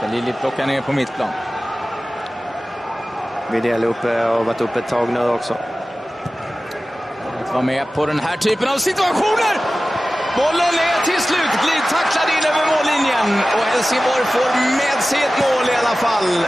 Khalili plockar ner på mittplan. Widell uppe har varit uppe ett tag nu också. Att vara med på den här typen av situationer! Bollen är till slut glidtacklad in över mållinjen och Helsingborg får med sig ett mål i alla fall.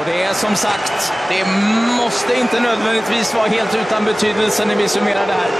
Och det är som sagt, det måste inte nödvändigtvis vara helt utan betydelse när vi summerar det här.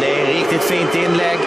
Det är ett riktigt fint inlägg.